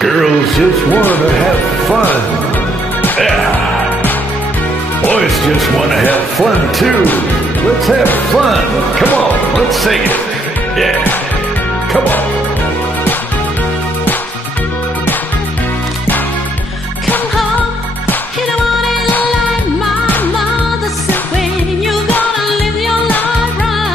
Girls just wanna have fun. Yeah. Boys just wanna have fun too. Let's have fun. Come on, let's sing it. Yeah. Come on.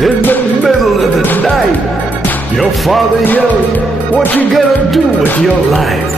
In the middle of the night. Your father yells, What you gonna do with your life?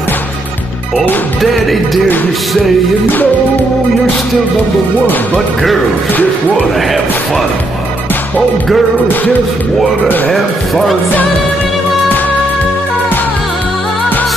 Oh, daddy, dear, you say you know you're still number one, but girls just wanna have fun. Oh, girls just wanna have fun.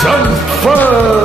Some fun.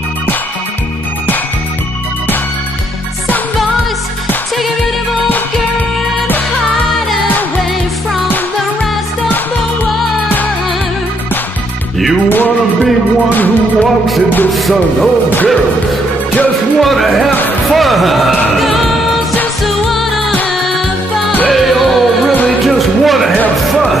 You wanna be one who walks in the sun. Oh, girls just wanna have fun. Girls just wanna have fun. They all really just wanna have fun.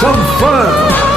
Some fun.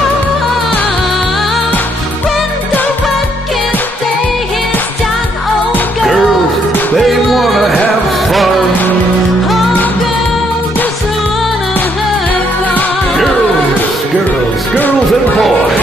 Girls, and boys,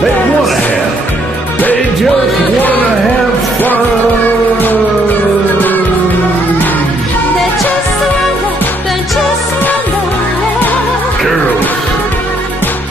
they wanna have, they just wanna have fun. They just wanna, they just wanna, Girls,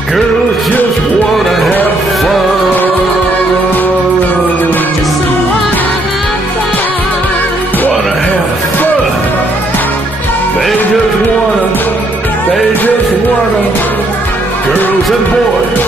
girls just wanna have fun. just wanna have fun. Wanna have fun. They just wanna, they just wanna. Girls and boys,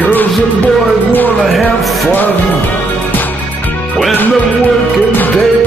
girls and boys wanna have fun. When the working day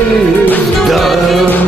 is done.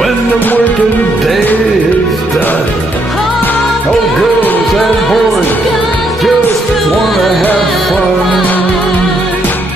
When the working day is done. Oh, girls and boys just wanna have fun.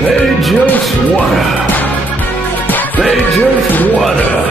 They just wanna. They just wanna.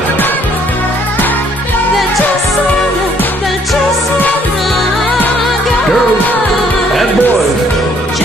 Boys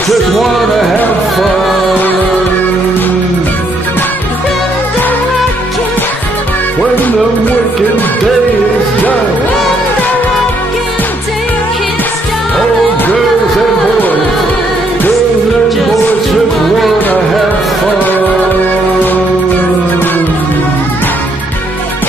just wanna have fun. When the working, day is done. Oh, girls and boys, girls and boys just wanna have fun.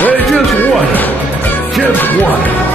They just wanna, just wanna.